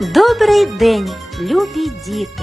Добрий день, любі діти!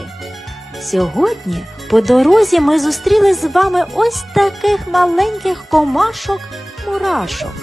Сьогодні по дорозі ми зустріли з вами ось таких маленьких комашок мурашок.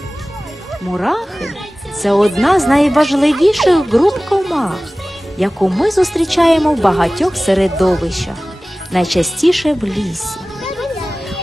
Мурахи це одна з найважливіших груп комах, яку ми зустрічаємо в багатьох середовищах, найчастіше в лісі.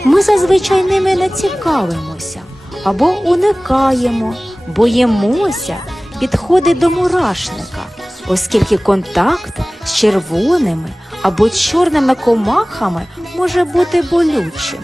Ми зазвичай ними не цікавимося або уникаємо, боїмося підходи до мурашника, оскільки контакт з червоними або чорними комахами може бути болючим.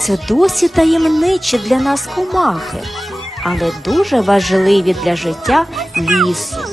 Це досі таємничі для нас комахи, але дуже важливі для життя лісу.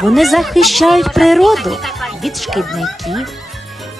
Вони захищають природу від шкідників.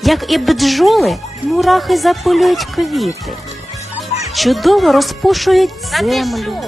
Як і бджоли, мурахи запилюють квіти, чудово розпушують землю.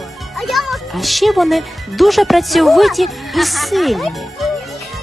А ще вони дуже працьовиті і сильні.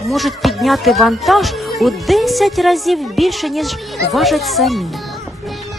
Можуть підняти вантаж у 10 разів більше, ніж важать самі.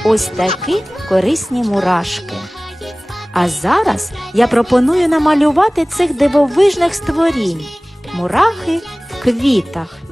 Ось такі корисні мурашки. А зараз я пропоную намалювати цих дивовижних створінь мурахи в квітах.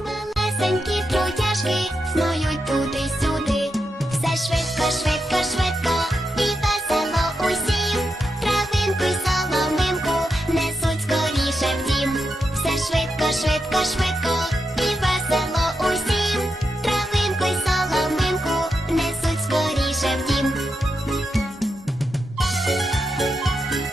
швидко, швидко.